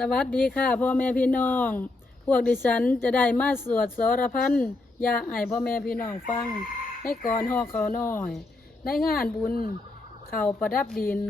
สวัสดีค่ะพ่อแม่พี่น้อง พวกดิฉันจะได้มาสวดสรพันอยากให้พ่อแม่พี่น้องฟังในก่อนห่อเขาน้อย ในงานบุญเขาประดับดิน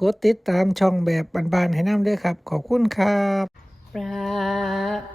กดติดตามช่องแบบบานๆให้น้ำด้วยครับ ขอบคุณครับประ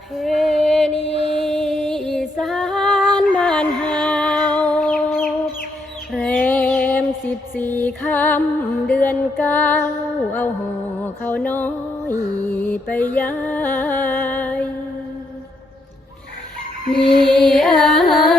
เพณีอีสานบ้านเฮา สิบสี่คำเดือนเก้าเอาห่อข้าวน้อยไปยาย มีอาหา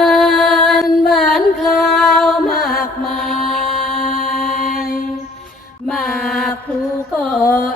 รหวานข้าวมากมายมากครูก็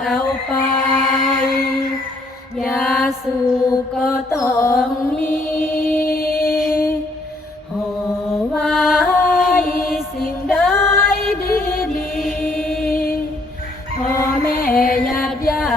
เอาไป ยาสูบก็ต้อง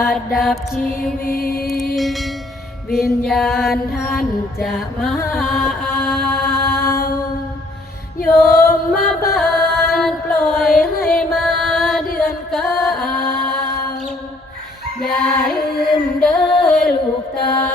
าติญาติดับชีวิต วิญญาณท่านจะมาเอาโยมมาบานปล่อยให้มาเดือนเก้าอย่าลืมเด้อลูกเต้า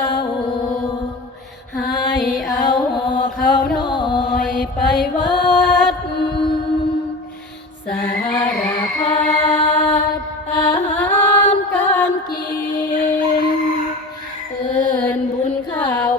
ให้เอาห่อข้าวน้อยไปวัด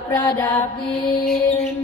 ประดับดิน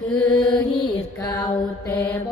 คือฮีดเก่าแต่โบ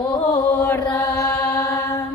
ราณ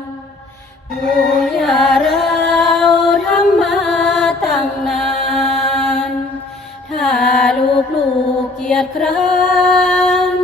ผู้ยาเราทำมาตั้งนาน ถ้าลูกลูกเกียรติคร้าน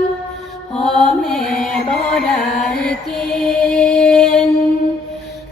พ่อแม่บ่ได้กิน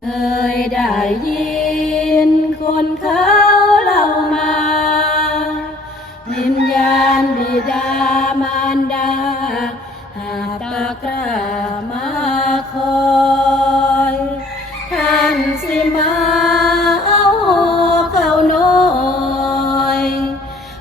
เคยได้ยิน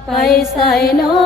ไปใส่น้อ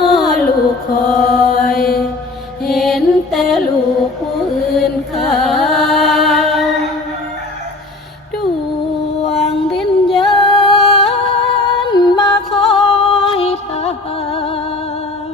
ลูกคอย เห็นแต่ลูกผู้อื่นเขาดวงวิญญาณมาคอยทาง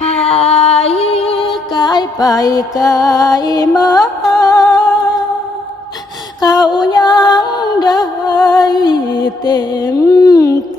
พายกายไปกายมาเขายังได้เต็ม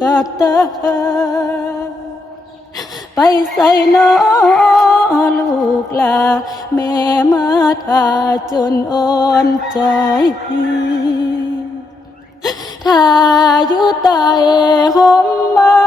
กะตาไปใส่น้อลูกลา แม่มาทาจนอ่อนใจถ้าอยู่ใต้ห่มไม้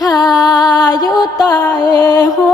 ถ้าอยู่ใต้ห่ม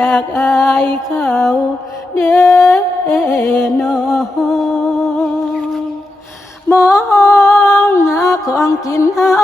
อยากอายเขาเด้อนอมองหาของกินเฮา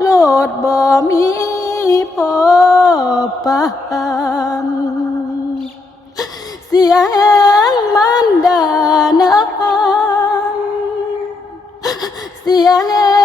โลดบ่มีพอปานเสียแหงมันดานันเสียแหง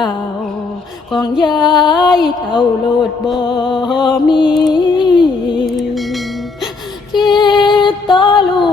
เอาของยายเท่าโลดบ่มีคิดต่อลู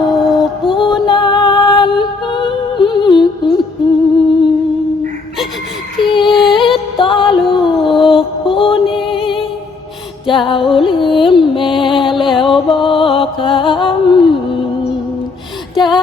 กผู้นั้นคิดต่อลูกผู้นี้ เจ้าลืมแม่แล้วบอกคำจา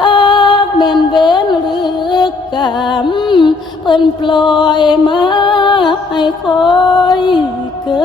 กแม่นเว้นหรือกรรม เพิ่นปล่อยมาให้คอยเกิ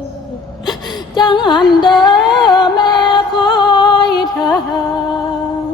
ดจังอันเด้อแม่คอยทาง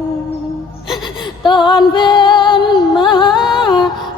ตอนเพ็นมา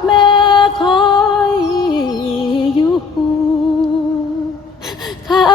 แม่คอยอยู่ขา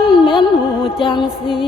นแม่นหูจังสี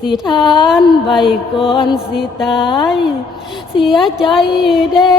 สิทานไว้ก่อนสิตาย เสียใจเด้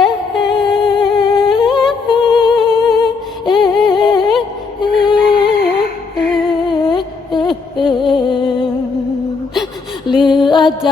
เหลือใจ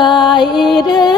เด้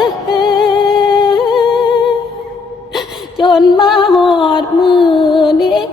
จนมาหอดมือนี้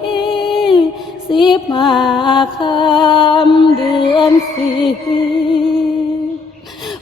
สิบมาคำเดือนสี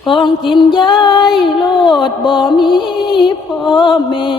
ของกินย้ายโลดบ่มี พ่อแม่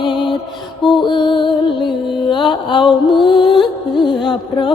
ผู้อื่นเหลือเอามือพร้อ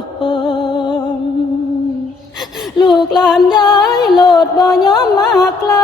มลูกหลานย้ายโหลดบ่ยอมมาไกล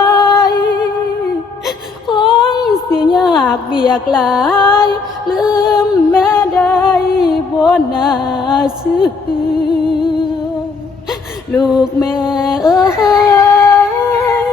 คงสิยากเบียกหลาย ลืมแม่ได้บ่น่าเชื่อลูกแม่เอ้ย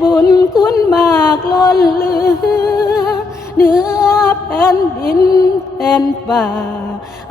บุญคุณมากล้นเหลือ นดินแผ่นป่า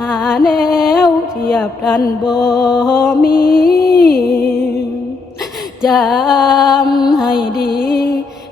หาแนวเทียบกันบ่มีจำให้ดี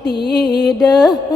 ดีเด้อเอ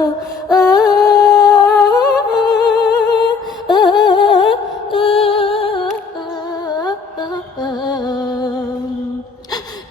อเออเออ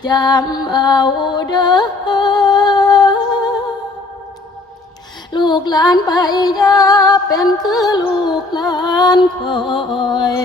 จำเอาเด้อ กหลานไปยาเป็นคือลูกหลานคอย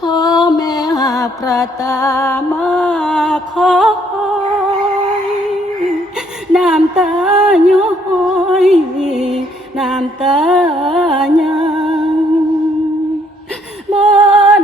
พ่อแม่หาพระตามาคอยน้ำตาย้อยน้ำตายังบ่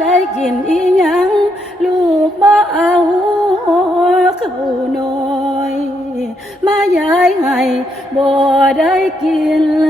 ได้กินอีหยัง ลูกบ่เอาเข้าน้อย มายายให้บ่ได้ กินเล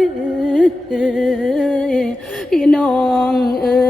ยพี่น้องเอ้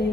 ย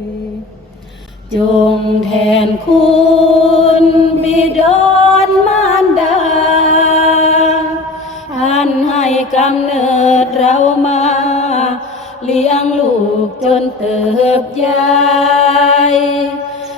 จงแทนคุณบิดอนมารดาท่านให้กำเนิดเรามา เลี้ยงลูกจนเติบใหญ่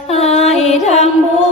ให้ทำบุ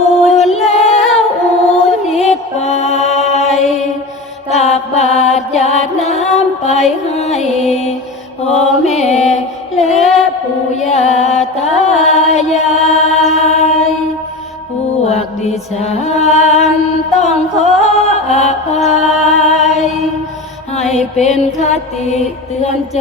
ญแล้วอุทิศไปตาก บาตรหยาดน้ำไปให้พ่อแม่และปู่ย่าตายาย พวกดิฉันต้องขออภัย ให้เป็นคติเตือนใจ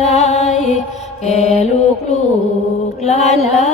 แก่ลูกลูกหลานหลาน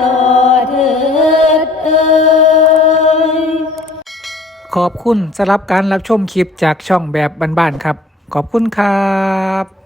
ต่อเถิดเอ่ยขอบคุณสำหรับการรับชมคลิปจากช่องแบบบ้านๆครับ ขอบคุณครับ